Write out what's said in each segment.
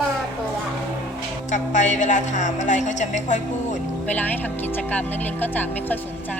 น่าเบื่อกลับไปเวลาถามอะไรเขาจะไม่ค่อยพูด เวลาให้ทำกิจกรรมนักเรียนก็จะไม่ค่อยสนใจ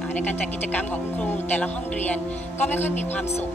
อ่าในการจัดกิจกรรมของคุณครูแต่ละห้องเรียนก็ไม่ค่อยมีความสุข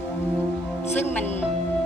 ซึ่งมัน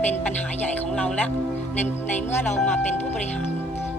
เป็นปัญหาใหญ่ของเราแล้วในในเมื่อเรามาเป็นผู้บริหาร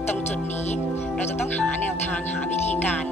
ตรงจุดนี้ เราจะต้องหาแนวทางหาวิธีการ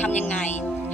ทำยังไง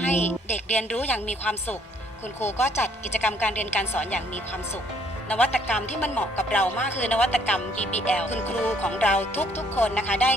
ให้เด็กเรียนรู้อย่างมีความสุข คุณครูก็จัดกิจกรรมการเรียนการสอนอย่างมีความสุข นวัตกรรมที่มันเหมาะกับเรามากคือนวัตกรรม BBL คุณครูของเราทุกๆคนนะคะ ได้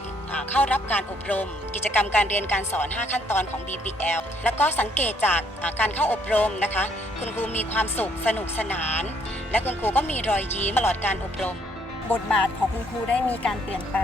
เข้ารับการอบรม กิจกรรมการเรียนการสอน 5 ขั้นตอนของ BBL แล้วก็สังเกตจากการเข้าอบรมนะคะ คุณครูมีความสุขสนุกสนาน และคุณครูก็มีรอยยิ้มตลอดการอบรม บทบาทของคุณครูได้มีการเปลี่ยนไป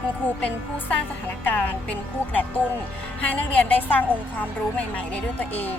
คุณครูเป็นผู้สร้างสถานการณ์ เป็นผู้กระตุ้น ให้นักเรียนได้สร้างองค์ความรู้ใหม่ๆได้ด้วยตัวเอง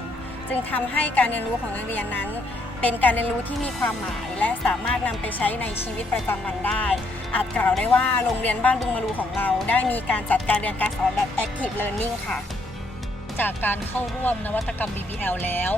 จึงทำให้การเรียนรู้ของนักเรียนนั้น เป็นการเรียนรู้ที่มีความหมาย และสามารถนำไปใช้ในชีวิตประจำวันได้ อาจกล่าวได้ว่าโรงเรียนบ้านดุงมารูของเรา ได้มีการจัดการเรียนการสอนแบบ active learning ค่ะ จากการเข้าร่วมนวัตกรรม BBL แล้ว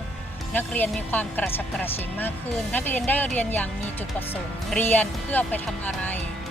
นักเรียนมีความกระฉับกระเฉงมากขึ้น นักเรียนได้เรียนอย่างมีจุดประสงค์ เรียนเพื่อไปทำอะไร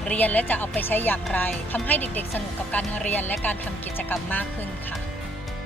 เรียนและจะเอาไปใช้อย่างไรทำให้เด็กๆ สนุกกับการเรียนและการทำกิจกรรมมากขึ้นค่ะ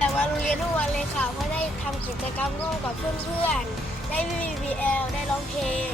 แต่ว่าโรงเรียนทุกวันเลยค่ะ เพราะได้ทำกิจกรรมร่วมกับเพื่อนๆ ได้ VBL ได้ร้องเพลง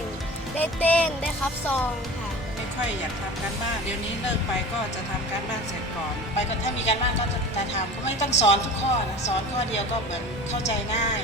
ได้เต้น ได้คับซองค่ะ ไม่ค่อยอยากทำการบ้าน เดี๋ยวนี้เลิกไปก็จะทำการบ้านเสร็จก่อน ไปก็ถ้ามีการบ้านก็จะจะทำก็ไม่ต้องสอนทุกข้อนะ สอนข้อเดียวก็เหมือนเข้าใจง่าย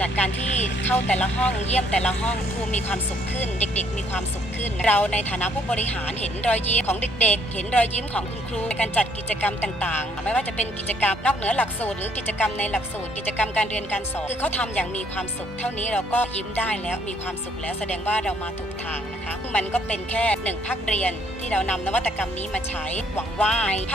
จากการที่เข้าแต่ละห้องเยี่ยมแต่ละห้องครูมีความสุขขึ้น เด็ก ๆ มีความสุขขึ้น เราในฐานะผู้บริหารเห็นรอยยิ้มของเด็ก ๆ เห็นรอยยิ้มของคุณครูในการจัดกิจกรรมต่างๆ ไม่ว่าจะเป็นกิจกรรมนอกเหนือหลักสูตร หรือกิจกรรมในหลักสูตร กิจกรรมการเรียนการสอนคือเขาทำอย่างมีความสุข เท่านี้เราก็ยิ้มได้แล้วมีความสุขแล้วแสดงว่าเรามาถูกทางนะคะ มันก็เป็นแค่หนึ่งภาคเรียนที่เรานำนวัตกรรมนี้มาใช้หวังว่าภ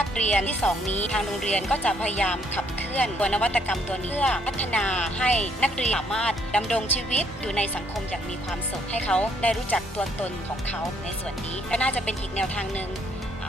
าคเรียนที่สองนี้ทางโรงเรียนก็จะพยายามขับเคลื่อนตัวนวัตกรรมตัวนี้เพื่อพัฒนาให้นักเรียนสามารถดำรงชีวิตอยู่ในสังคมอย่างมีความสุขให้เขาได้รู้จักตัวตนของเขาในส่วนนี้ก็น่าจะเป็นอีกแนวทางหนึ่ง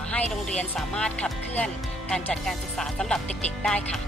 ให้โรงเรียนสามารถขับเคลื่อนการจัดการศึกษาสำหรับเด็กๆได้ค่ะ